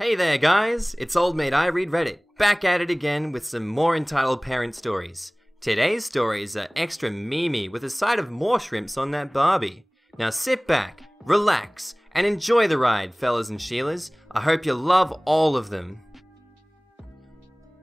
Hey there, guys! It's old mate I read Reddit, back at it again with some more entitled parent stories. Today's stories are extra memey with a side of more shrimps on that Barbie. Now sit back, relax, and enjoy the ride, fellas and Sheilas. I hope you love all of them.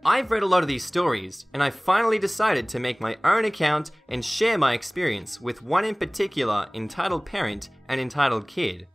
I've read a lot of these stories, and I finally decided to make my own account and share my experience with one in particular entitled parent and entitled kid.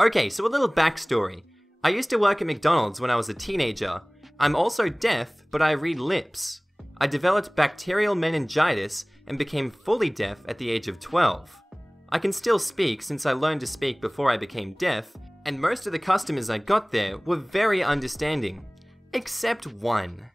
Okay, so a little backstory. I used to work at McDonald's when I was a teenager. I'm also deaf, but I read lips. I developed bacterial meningitis and became fully deaf at the age of 12. I can still speak since I learned to speak before I became deaf, and most of the customers I got there were very understanding. Except one.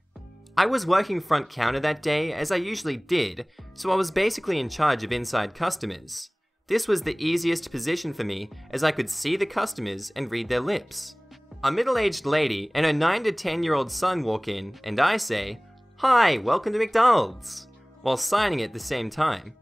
I was working front counter that day, as I usually did, so I was basically in charge of inside customers. This was the easiest position for me, as I could see the customers and read their lips. A middle aged lady and her 9 to 10 year old son walk in, and I say, Hi, welcome to McDonald's, while signing at the same time.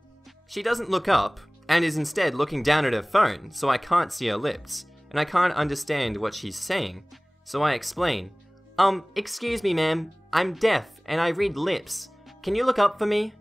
She doesn't look up, and is instead looking down at her phone, so I can't see her lips, and I can't understand what she's saying. So I explain, Um, excuse me, ma'am, I'm deaf and I read lips. Can you look up for me?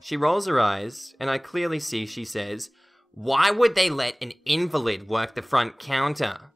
She rolls her eyes, and I clearly see she says, Why would they let an invalid work the front counter?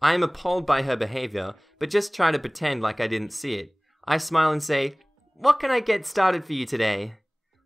I am appalled by her behavior, but just try to pretend like I didn't see it. I smile and say, What can I get started for you today?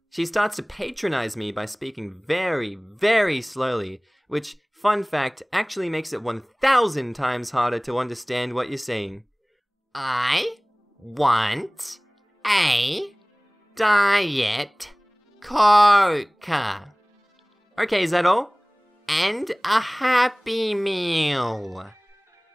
She starts to patronize me by speaking very, very slowly, which, fun fact, actually makes it 1000 times harder to understand what you're saying. I want a diet coca. Okay, is that all? And a happy meal.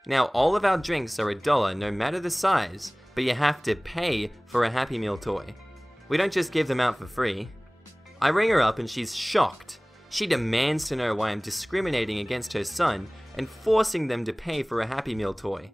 Now, all of our drinks are a dollar no matter the size, but you have to pay for a Happy Meal toy. We don't just give them out for free. I ring her up and she's shocked. She demands to know why I'm discriminating against her son and forcing them to pay for a Happy Meal toy.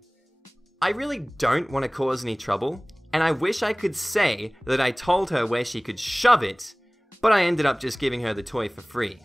I really don't want to cause any trouble, and I wish I could say that I told her where she could shove it, but I ended up just giving her the toy for free.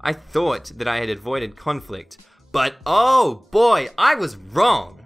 I thought that I had avoided conflict, but oh boy, I was wrong!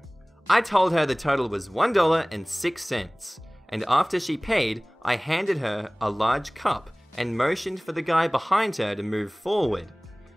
I told her the total was $1.06, and after she paid, I handed her a large cup and motioned for the guy behind her to move forward.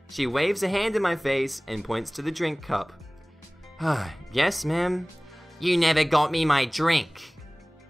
She waves a hand in my face and points to the drink cup. Ah, yes, ma'am. You never got me my drink.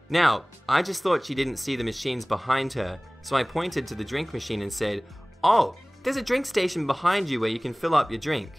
Now, I just thought she didn't see the machines behind her, so I pointed to the drink machine and said, Oh, there's a drink station behind you where you can fill up your drink.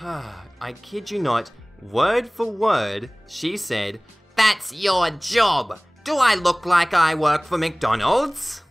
I kid you not, word for word, she said, That's your job. Do I look like I work for McDonald's?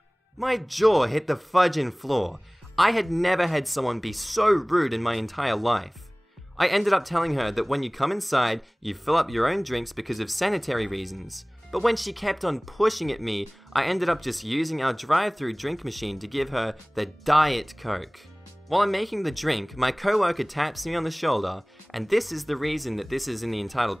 My jaw hit the fudging floor. I had never had someone be so rude in my entire life. I ended up telling her that when you come inside, you fill up your own drinks because of sanitary reasons. But when she kept on pushing at me, I ended up just using our drive through drink machine to give her the Diet Coke. While I'm making the drink, my coworker taps me on the shoulder, and this is the reason that this is in the entitled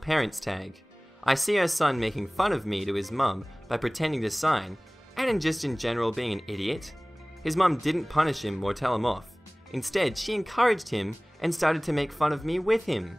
parents tag. I see her son making fun of me to his mum by pretending to sign, and in just in general being an idiot. His mum didn't punish him or tell him off. Instead, she encouraged him and started to make fun of me with him.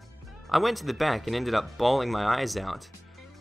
I went to the back and ended up bawling my eyes out.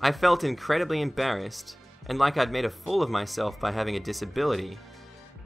I felt incredibly embarrassed, and like I'd made a fool of myself by having a disability.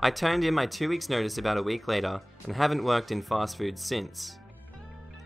I turned in my two weeks' notice about a week later and haven't worked in fast food since.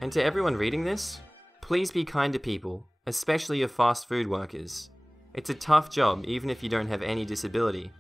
And to everyone reading this, please be kind to people, especially your fast food workers. It's a tough job even if you don't have any disability.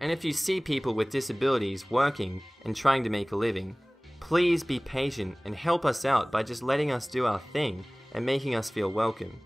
And if you see people with disabilities working and trying to make a living, please be patient and help us out by just letting us do our thing and making us feel welcome.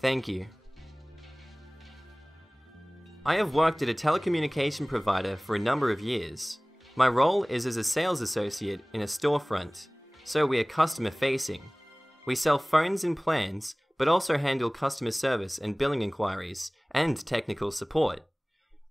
Thank you. I have worked at a telecommunication provider for a number of years. My role is as a sales associate in a storefront, so we are customer facing. We sell phones and plans, but also handle customer service and billing inquiries, and technical support.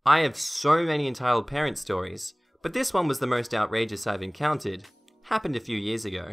I have so many entitled parent stories, but this one was the most outrageous I've encountered. Happened a few years ago.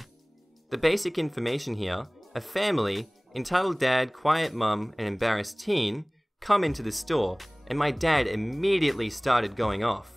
The basic information here a family, entitled dad, quiet mum, and embarrassed teen, come into the store, and my dad immediately started going off.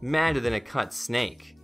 Madder than a cut snake.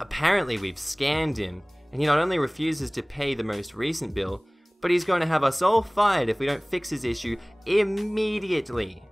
Apparently, we've scammed him, and he not only refuses to pay the most recent bill, but he's going to have us all fired if we don't fix his issue immediately.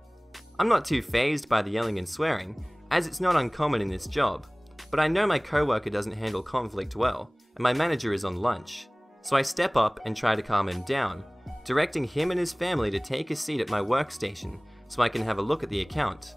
I'm not too phased by the yelling and swearing, as it's not uncommon in this job, but I know my coworker doesn't handle conflict well, and my manager is on lunch. So I step up and try to calm him down, directing him and his family to take a seat at my workstation so I can have a look at the account.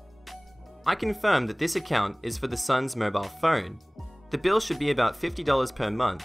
I confirm that this account is for the son's mobile phone. The bill should be about $50 per month,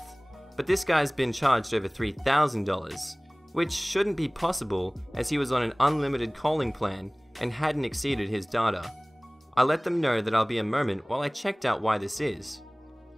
but this guy's been charged over $3,000, which shouldn't be possible as he was on an unlimited calling plan and hadn't exceeded his data. I let them know that I'll be a moment while I checked out why this is.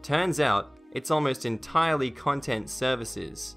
Turns out, it's almost entirely content services.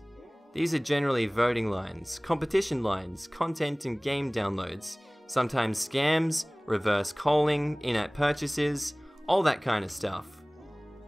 These are generally voting lines, competition lines, content and game downloads, sometimes scams, reverse calling, in-app purchases, all that kind of stuff.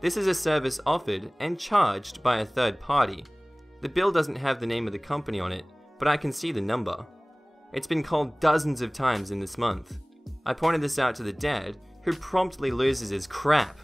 This is a service offered and charged by a third party. The bill doesn't have the name of the company on it, but I can see the number. It's been called dozens of times in this month. I pointed this out to the dad, who promptly loses his crap.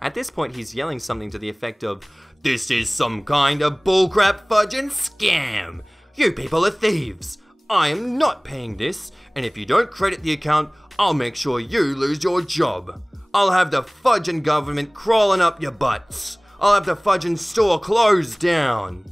At this point, he's yelling something to the effect of, This is some kind of bullcrap fudge and scam! You people are thieves! I am not paying this, and if you don't credit the account, I'll make sure you lose your job. I'll have the fudge and government crawling up your butts. I'll have the fudge and store closed down.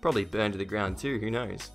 Probably burned to the ground too, who knows.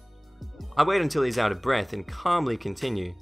I wait until he's out of breath and calmly continue,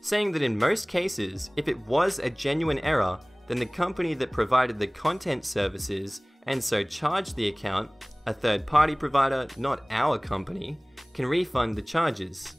saying that in most cases, if it was a genuine error, then the company that provided the content services and so charged the account, a third party provider, not our company, can refund the charges.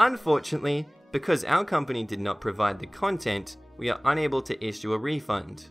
Unfortunately, because our company did not provide the content, we are unable to issue a refund.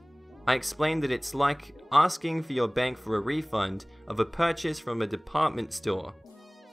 I explained that it's like asking for your bank for a refund of a purchase from a department store.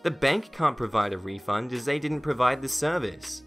The bank can't provide a refund as they didn't provide the service.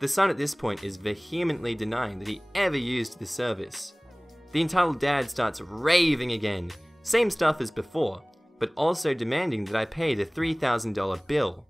The son at this point is vehemently denying that he ever used the service. The entitled dad starts raving again, same stuff as before, but also demanding that I pay the $3,000 bill.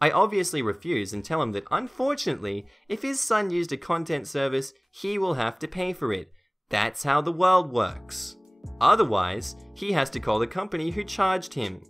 I obviously refuse and tell him that unfortunately, if his son used a content service, he will have to pay for it. That's how the world works. Otherwise, he has to call the company who charged him.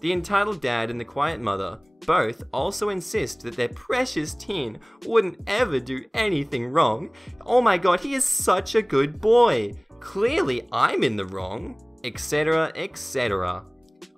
The entitled dad and the quiet mother both also insist that their precious teen wouldn't ever do anything wrong. Oh my god, he is such a good boy. Clearly, I'm in the wrong, etc., etc.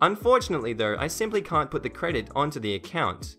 Unfortunately though, I simply can't put the credit onto the account.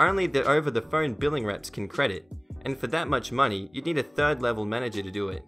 Only the over the phone billing reps can credit, and for that much money, you'd need a third level manager to do it.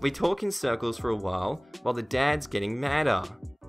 We talk in circles for a while, while the dad's getting madder.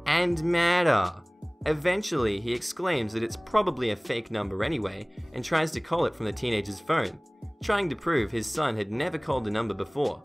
And madder. Eventually, he exclaims that it's probably a fake number anyway, and tries to call it from the teenager's phone, trying to prove his son had never called the number before.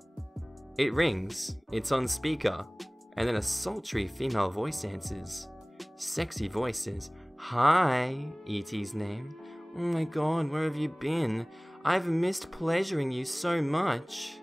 It rings, it's on speaker, and then a sultry female voice answers. Sexy voice says, Hi, EK's name. Oh my god, where have you been? I've missed pleasuring you so much.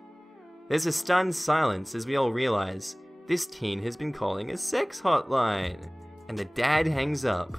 There's a stunned silence as we all realize this teen has been calling a sex hotline, and the dad hangs up.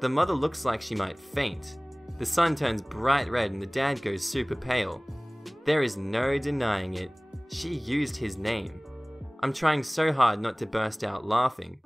The mother looks like she might faint. The son turns bright red and the dad goes super pale. There is no denying it. She used his name. I'm trying so hard not to burst out laughing.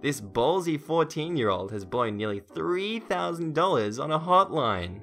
This ballsy 14 year old has blown nearly $3,000 on a hotline.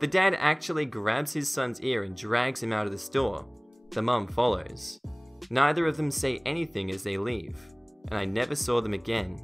The dad actually grabs his son's ear and drags him out of the store. The mum follows. Neither of them say anything as they leave, and I never saw them again.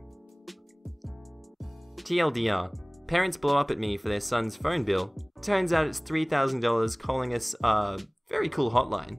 TLDR Parents blow up at me for their son's phone bill. Turns out it's $3,000 calling us a very cool hotline.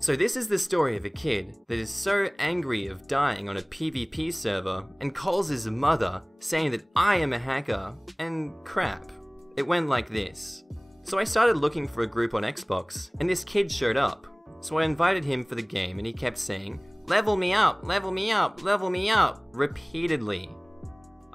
So this is the story of a kid that is so angry of dying on a PvP server and calls his mother saying that I am a hacker and crap. It went like this. So I started looking for a group on Xbox and this kid showed up. So I invited him for the game and he kept saying, level me up, level me up, level me up, repeatedly.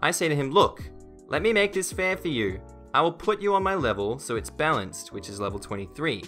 I say to him, look, let me make this fair for you. I will put you on my level so it's balanced, which is level 23.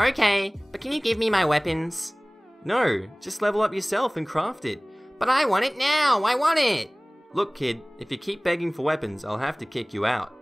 Okay, but can you give me my weapons? No, just level up yourself and craft it. But I want it now, I want it! Look kid, if you keep begging for weapons, I'll have to kick you out.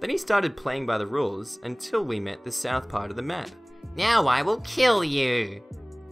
Then he started playing by the rules until we met the south part of the map. Now I will kill you!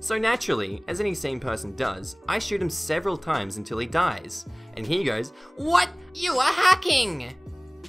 So naturally, as any sane person does, I shoot him several times until he dies. And he goes, What? You are hacking!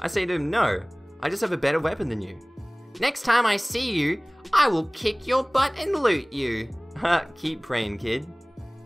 I say to him, no, I just have a better weapon than you. Next time I see you, I will kick your butt and loot you. Ha, keep praying, kid.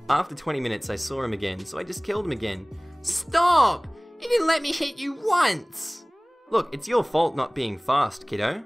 After 20 minutes, I saw him again, so I just killed him again. Stop! You didn't let me hit you once! Look, it's your fault not being fast, kiddo.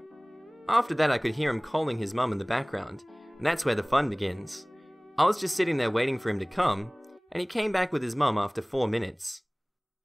After that, I could hear him calling his mum in the background, and that's where the fun begins. I was just sitting there waiting for him to come, and he came back with his mum after four minutes.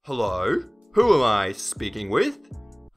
Hello? Who am I speaking with?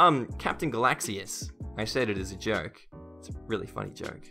Um, Captain Galaxius. I said it as a joke. It's a really funny joke.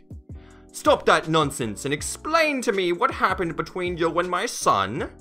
Stop that nonsense and explain to me what happened between you and my son.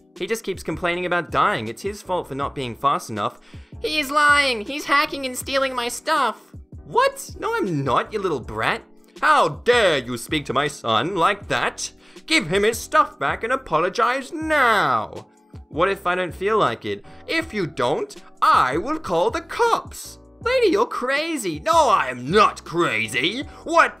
He just keeps complaining about dying. It's his fault for not being fast enough. He's lying! He's hacking and stealing my stuff! What? No, I'm not, you little brat. How dare you speak to my son like that? Give him his stuff back and apologize now. What if I don't feel like it? If you don't, I will call the cops. Lady, you're crazy. No, I am not crazy. What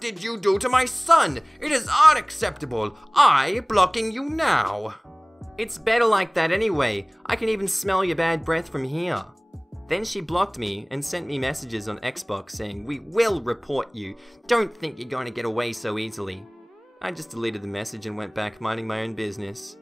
did you do to my son? It is unacceptable. I blocking you now. It's better like that anyway. I can even smell your bad breath from here. Then she blocked me and sent me messages on Xbox saying, We will report you. Don't think you're going to get away so easily. I just deleted the message and went back minding my own business.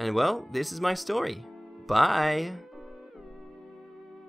And well, this is my story. Bye.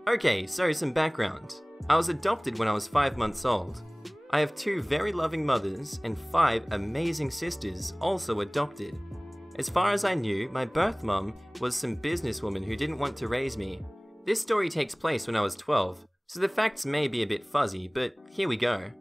Okay, so some background. I was adopted when I was 5 months old. I have two very loving mothers and five amazing sisters, also adopted. As far as I knew, my birth mum was some businesswoman who didn't want to raise me. This story takes place when I was 12, so the facts may be a bit fuzzy, but here we go.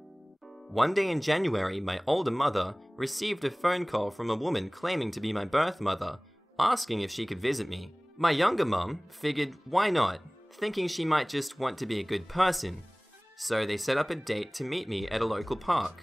One day in January, my older mother received a phone call from a woman claiming to be my birth mother, asking if she could visit me. My younger mum figured why not, thinking she might just want to be a good person. So they set up a date to meet me at a local park.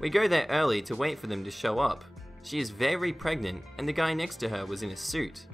We go there early to wait for them to show up. She is very pregnant, and the guy next to her was in a suit.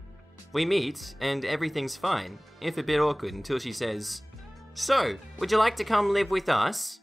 We meet, and everything's fine, if a bit awkward until she says, So, would you like to come live with us?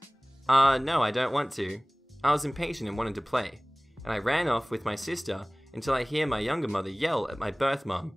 Uh, no, I don't want to. I was impatient and wanted to play, and I ran off with my sister until I hear my younger mother yell at my birth mum.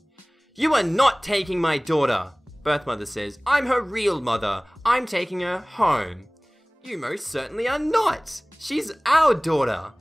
You are not taking my daughter! Birth mother says, I'm her real mother. I'm taking her home. You most certainly are not. She's our daughter.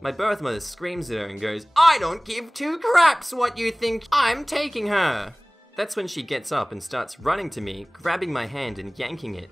My birth mother screams at her and goes, I don't give two craps what you think. I'm taking her. That's when she gets up and starts running to me, grabbing my hand and yanking it.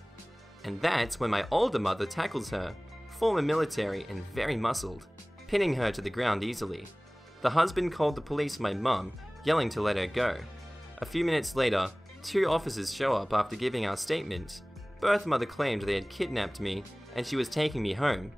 And that's when my older mother tackles her, former military and very muscled, pinning her to the ground easily. The husband called the police my mum, yelling to let her go. A few minutes later, two officers show up after giving our statement. Birth mother claimed they had kidnapped me and she was taking me home.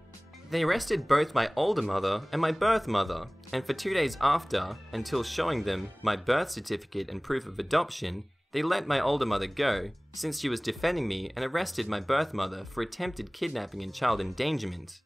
They arrested both my older mother and my birth mother, and for two days after, until showing them my birth certificate and proof of adoption, they let my older mother go, since she was defending me and arrested my birth mother for attempted kidnapping and child endangerment.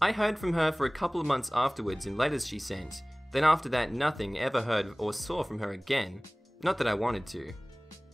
I heard from her for a couple of months afterwards in letters she sent, then after that nothing ever heard or saw from her again. Not that I wanted to.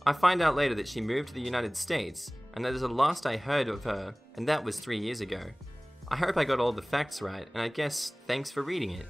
I find out later that she moved to the United States, and that is the last I heard of her, and that was three years ago. I hope I got all the facts right, and I guess thanks for reading it.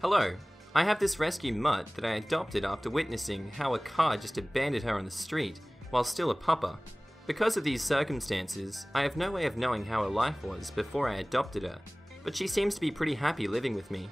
Hello, I have this rescue mutt that I adopted after witnessing how a car just abandoned her on the street while still a pupper. Because of these circumstances, I have no way of knowing how her life was before I adopted her, but she seems to be pretty happy living with me.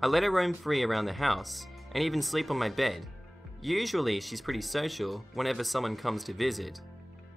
I let her roam free around the house, and even sleep on my bed. Usually, she's pretty social whenever someone comes to visit.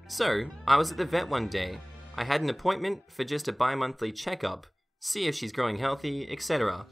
So, I was at the vet one day I had an appointment for just a bi monthly checkup, see if she's growing healthy, etc.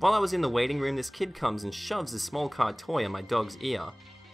While I was in the waiting room, this kid comes and shoves a small car toy on my dog's ear.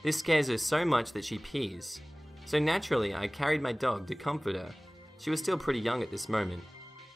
This scares her so much that she pees. So naturally, I carried my dog to comfort her. She was still pretty young at this moment.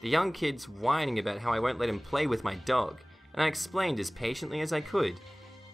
The young kid's whining about how I won't let him play with my dog, and I explained as patiently as I could.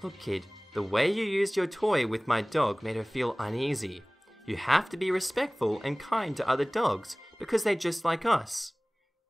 Look, kid, the way you used your toy with my dog made her feel uneasy. You have to be respectful and kind to other dogs because they're just like us.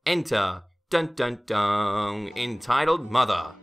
Enter, dun dun dun, entitled mother.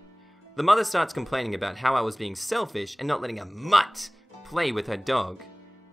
The mother starts complaining about how I was being selfish and not letting a mutt play with her dog.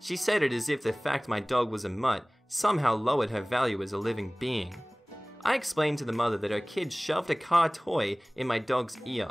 She said it as if the fact my dog was a mutt somehow lowered her value as a living being. I explained to the mother that her kid shoved a car toy in my dog's ear.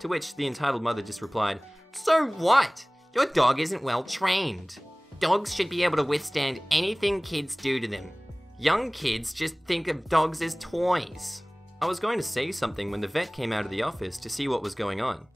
To which the entitled mother just replied, So what? Your dog isn't well trained. Dogs should be able to withstand anything kids do to them. Young kids just think of dogs as toys. I was going to say something when the vet came out of the office to see what was going on.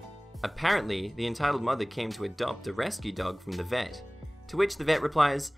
Apparently, the entitled mother came to adopt a rescue dog from the vet. To which the vet replies,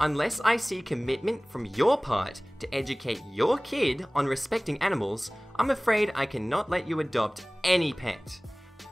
Unless I see commitment from your part to educate your kid on respecting animals, I'm afraid I cannot let you adopt any pet.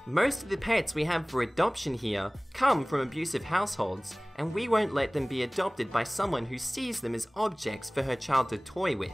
Most of the pets we have for adoption here come from abusive households, and we won't let them be adopted by someone who sees them as objects for her child to toy with.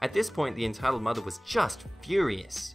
At this point, the entitled mother was just furious.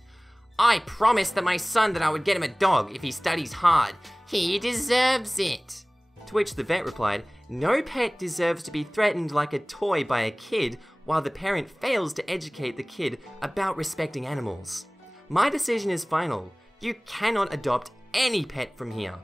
I promised that my son that I would get him a dog if he studies hard. He deserves it. To which the vet replied, No pet deserves to be threatened like a toy by a kid while the parent fails to educate the kid about respecting animals. My decision is final. You cannot adopt any pet from here.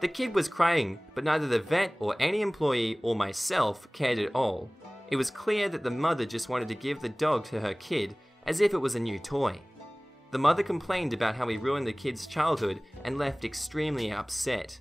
The kid was crying, but neither the vet or any employee or myself cared at all. It was clear that the mother just wanted to give the dog to her kid as if it was a new toy. The mother complained about how he ruined the kid's childhood and left extremely upset.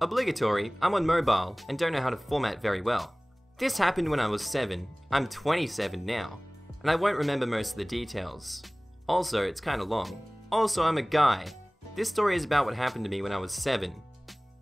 Obligatory, I'm on mobile and don't know how to format very well. This happened when I was 7, I'm 27 now, and I won't remember most of the details. Also, it's kinda long. Also, I'm a guy. This story is about what happened to me when I was 7.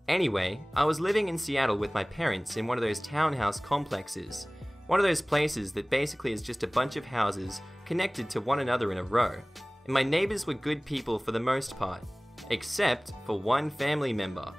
Anyway, I was living in Seattle with my parents in one of those townhouse complexes. One of those places that basically is just a bunch of houses connected to one another in a row. And my neighbors were good people for the most part, except for one family member.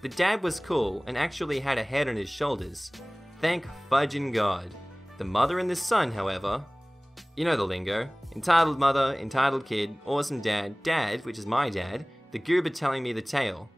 The dad was cool and actually had a head on his shoulders. Thank fudging God. The mother and the son, however, you know the lingo. Entitled mother, entitled kid, awesome dad, dad, which is my dad, the goober telling me the tale,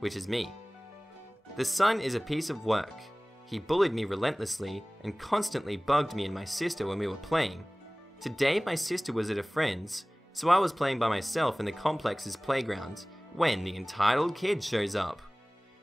which is me. The son is a piece of work. He bullied me relentlessly and constantly bugged me and my sister when we were playing. Today, my sister was at a friend's, so I was playing by myself in the complex's playground when the entitled kid shows up.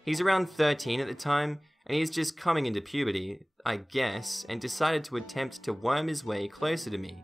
He's around 13 at the time, and he's just coming into puberty, I guess, and decided to attempt to worm his way closer to me.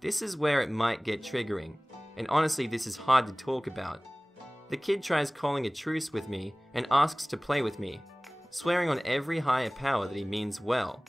This is where it might get triggering, and honestly, this is hard to talk about. The kid tries calling a truce with me and asks to play with me, swearing on every higher power that he means well.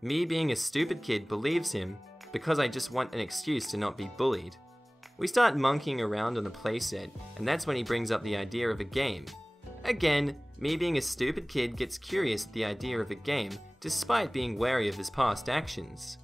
Me being a stupid kid believes him because I just want an excuse to not be bullied. We start monkeying around on the playset, and that's when he brings up the idea of a game. Again, me being a stupid kid gets curious at the idea of a game, despite being wary of his past actions.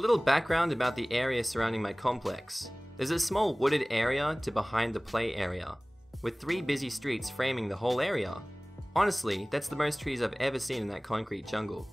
A little background about the area surrounding my complex. There's a small wooded area to behind the play area, with three busy streets framing the whole area. Honestly, that's the most trees I've ever seen in that concrete jungle.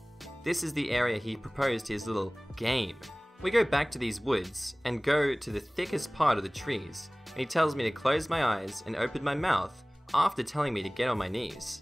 This is the area he proposed his little game. We go back to these woods and go to the thickest part of the trees, and he tells me to close my eyes and open my mouth after telling me to get on my knees.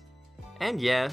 And yeah,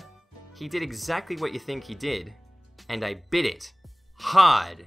he did exactly what you think he did, and I bit it. Hard!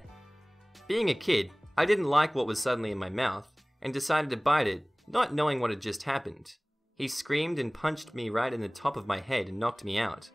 Being a kid, I didn't like what was suddenly in my mouth, and decided to bite it, not knowing what had just happened. He screamed and punched me right in the top of my head and knocked me out.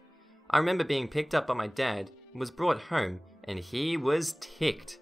I remember being picked up by my dad and was brought home, and he was ticked.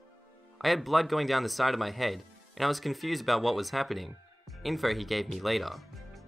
I had blood going down the side of my head, and I was confused about what was happening. Info he gave me later.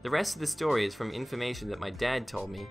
The rest of the story is from information that my dad told me.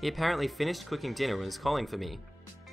He apparently finished cooking dinner and was calling for me.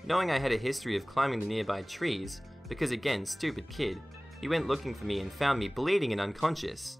Knowing I had a history of climbing the nearby trees, because again, stupid kid, he went looking for me and found me bleeding and unconscious.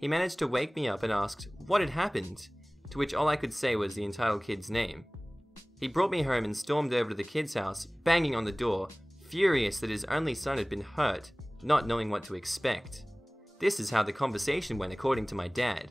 He managed to wake me up and asked what had happened, to which all I could say was the entitled kid's name. He brought me home and stormed over to the kid's house, banging on the door, furious that his only son had been hurt, not knowing what to expect. This is how the conversation went according to my dad.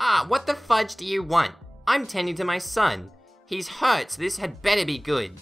Ah, what the fudge do you want? I'm tending to my son. He's hurt, so this had better be good.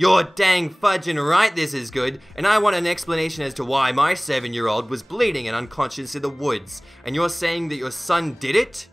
You're dang fudging right this is good, and I want an explanation as to why my seven year old was bleeding and unconscious in the woods, and you're saying that your son did it?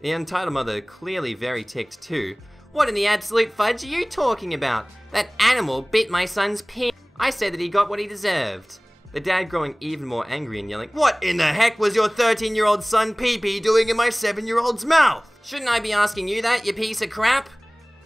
The entitled mother, clearly very ticked too. What in the absolute fudge are you talking about? That animal bit my son's pin. I said that he got what he deserved. The dad growing even more angry and yelling, What in the heck was your 13 year old son pee pee doing in my 7 year old's mouth? Shouldn't I be asking you that, you piece of crap?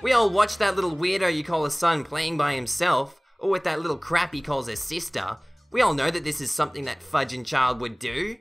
We all watched that little weirdo you call a son playing by himself. Or with that little crap he calls a sister. We all know that this is something that fudge and child would do.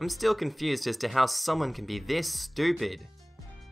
I'm still confused as to how someone can be this stupid.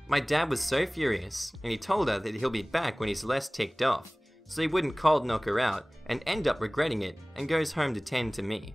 My dad was so furious, and he told her that he'll be back when he's less ticked off, so he wouldn't cold knock her out and end up regretting it and goes home to tend to me.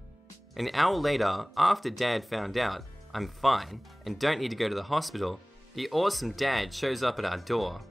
An hour later, after dad found out I'm fine and don't need to go to the hospital, the awesome dad shows up at our door.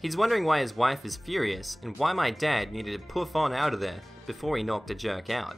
He's wondering why his wife is furious and why my dad needed to poof on out of there before he knocked a jerk out.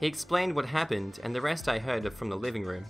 He explained what happened and the rest I heard from the living room.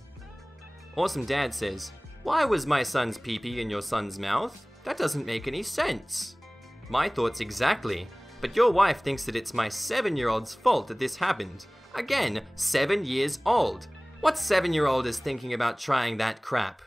Awesome dad says, Why was my son's peepee in your son's mouth? That doesn't make any sense. My thoughts exactly, but your wife thinks that it's my seven year old's fault that this happened. Again, seven years old. What seven year old is thinking about trying that crap?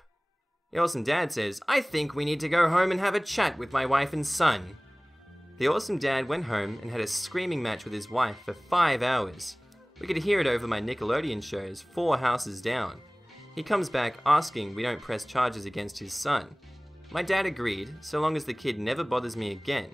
The awesome dad says, I think we need to go home and have a chat with my wife and son. The awesome dad went home and had a screaming match with his wife for five hours. We could hear it over my Nickelodeon shows, four houses down. He comes back asking we don't press charges against his son. My dad agreed, so long as the kid never bothers me again.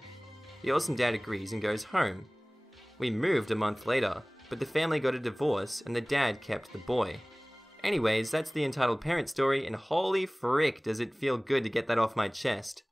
The awesome dad agrees and goes home. We moved a month later, but the family got a divorce and the dad kept the boy. Anyways, that's the entitled parent story, and holy frick does it feel good to get that off my chest.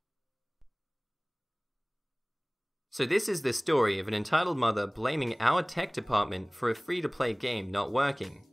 So this is the story of an entitled mother blaming our tech department for a free-to-play game not working.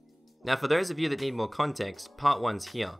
Now for those of you that need more context, part 1's here.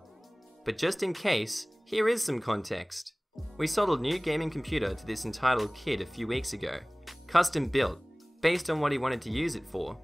But just in case, here is some context. We sold a new gaming computer to this entitled kid a few weeks ago, custom built, based on what he wanted to use it for.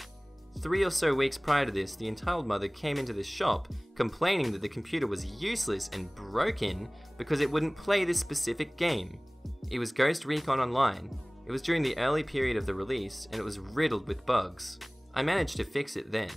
Three or so weeks prior to this, the entitled mother came into the shop complaining that the computer was useless and broken because it wouldn't play this specific game. It was Ghost Recon Online. It was during the early period of the release and it was riddled with bugs. I managed to fix it then.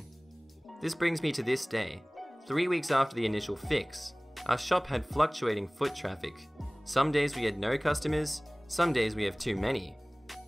This brings me to this day. Three weeks after the initial fix, our shop had fluctuating foot traffic. Some days we had no customers, some days we have too many.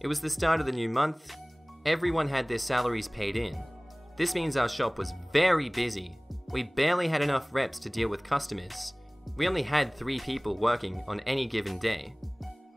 It was the start of the new month, everyone had their salaries paid in. This means our shop was very busy. We barely had enough reps to deal with customers. We only had three people working on any given day.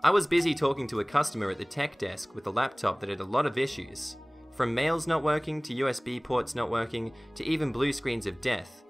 I was busy talking to a customer at the tech desk with a laptop that had a lot of issues. From mails not working to USB ports not working to even blue screens of death.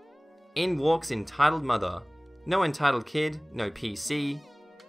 In walks entitled mother. No entitled kid, no PC.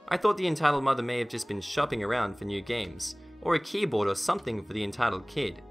I thought the entitled mother may have just been shopping around for new games, or a keyboard or something for the entitled kid.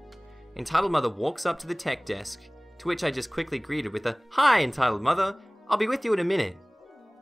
Entitled Mother walks up to the tech desk, to which I just quickly greeted with a, Hi, Entitled Mother, I'll be with you in a minute.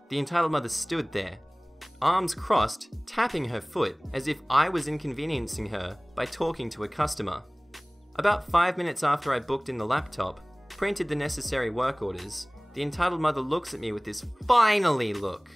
The Entitled Mother stood there, arms crossed, tapping her foot as if I was inconveniencing her by talking to a customer. About five minutes after I booked in the laptop, printed the necessary work orders, the Entitled Mother looks at me with this finally look.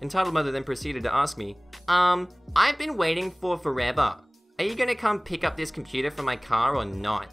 Entitled Mother then proceeded to ask me, Um, I've been waiting for forever. Are you gonna come pick up this computer from my car or not?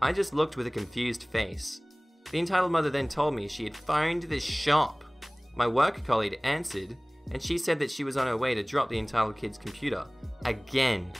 I just looked with a confused face. The entitled mother then told me she had phoned the shop. My work colleague answered, and she said that she was on her way to drop the entitled kid's computer. Again.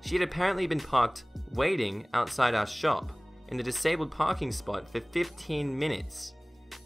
She had apparently been parked waiting outside our shop in the disabled parking spot for 15 minutes.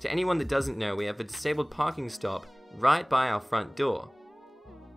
To anyone that doesn't know, we have a disabled parking stop right by our front door.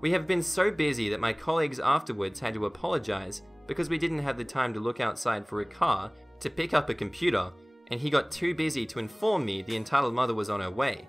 We have been so busy that my colleagues afterwards had to apologize because we didn't have the time to look outside for a car to pick up a computer, and he got too busy to inform me the entitled mother was on her way.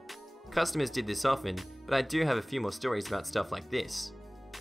Customers did this often, but I do have a few more stories about stuff like this.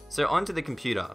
So onto the computer.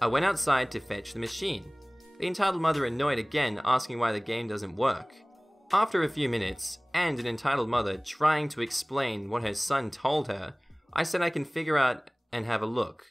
I went outside to fetch the machine. The entitled mother annoyed again, asking why the game doesn't work. After a few minutes, and an entitled mother trying to explain what her son told her, I said I can figure out and have a look.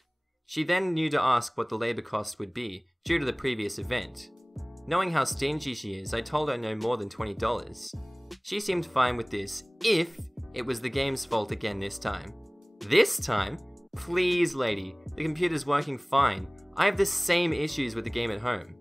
She then knew to ask what the labour cost would be, due to the previous event. Knowing how stingy she is, I told her no more than $20. She seemed fine with this, if it was the game's fault again this time. This time? Please, lady, the computer's working fine. I have the same issues with the game at home.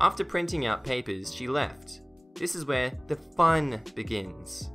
After printing out papers, she left. This is where the fun begins.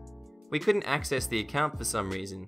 We couldn't access the account for some reason.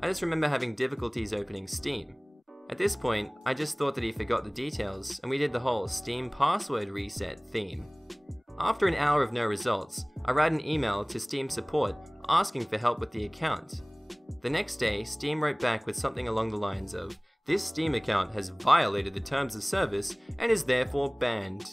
I just remember having difficulties opening Steam. At this point, I just thought that he forgot the details, and we did the whole Steam password reset theme. After an hour of no results, I wrote an email to Steam support asking for help with the account. The next day, Steam wrote back with something along the lines of, This Steam account has violated the terms of service and is therefore banned.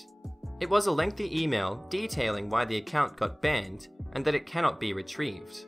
It was a lengthy email detailing why the account got banned and that it cannot be retrieved.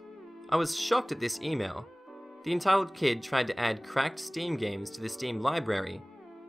I was shocked at this email. The entitled kid tried to add cracked Steam games to the Steam library.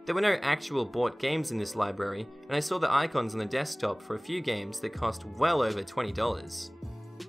There were no actual bought games in this library, and I saw the icons on the desktop for a few games that cost well over $20.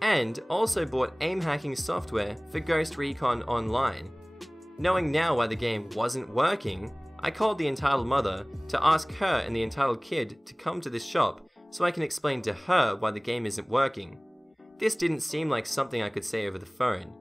And also bought aim hacking software for Ghost Recon Online. Knowing now why the game wasn't working, I called the entitled mother to ask her and the entitled kid to come to this shop so I can explain to her why the game isn't working. This didn't seem like something I could say over the phone.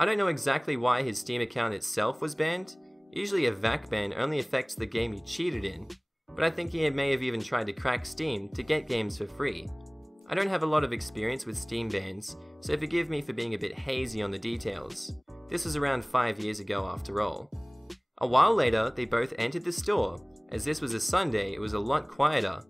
I don't know exactly why his Steam account itself was banned. Usually a VAC ban only affects the game you cheated in, but I think he may have even tried to crack Steam to get games for free. I don't have a lot of experience with Steam bans, so forgive me for being a bit hazy on the details. This was around 5 years ago after all. A while later, they both entered the store. As this was a Sunday, it was a lot quieter.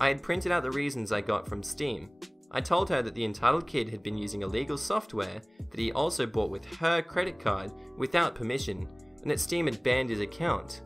I had printed out the reasons I got from Steam. I told her that the entitled kid had been using illegal software that he also bought with her credit card without permission, and that Steam had banned his account.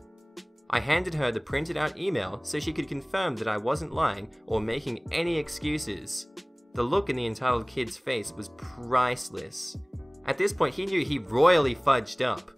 I handed her the printed out email so she could confirm that I wasn't lying or making any excuses. The look in the entitled kid's face was priceless. At this point, he knew he royally fudged up.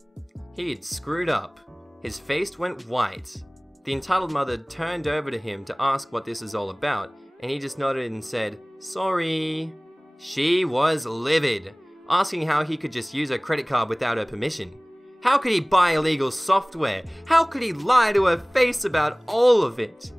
He'd screwed up. His face went white. The entitled mother turned over to him to ask what this is all about, and he just nodded and said, Sorry. She was livid, asking how he could just use her credit card without her permission. How could he buy illegal software? How could he lie to her face about all of it?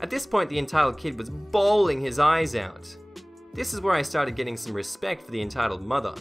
At this point, the entitled kid was bawling his eyes out. This is where I started getting some respect for the entitled mother.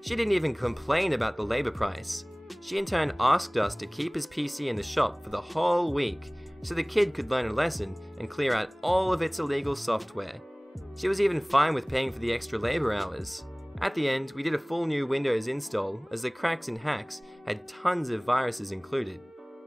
She didn't even complain about the labor price. She in turn asked us to keep his PC in the shop for the whole week so the kid could learn a lesson and clear out all of its illegal software. She was even fine with paying for the extra labor hours. At the end, we did a full new Windows install as the cracks and hacks had tons of viruses included,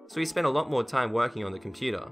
so we spent a lot more time working on the computer.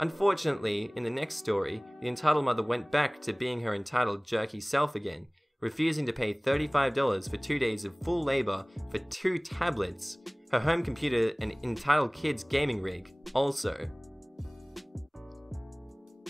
Unfortunately, in the next story, the entitled mother went back to being her entitled jerky self again refusing to pay $35 for two days of full labor for two tablets, her home computer, and entitled kids gaming rig, also.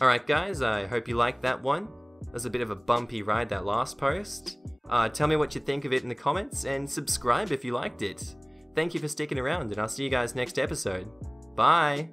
Alright guys, I hope you liked that one. That was a bit of a bumpy ride, that last post. Uh, tell me what you think of it in the comments, and subscribe if you liked it. Thank you for sticking around, and I'll see you guys next episode. Bye!